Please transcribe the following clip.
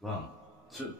One, two.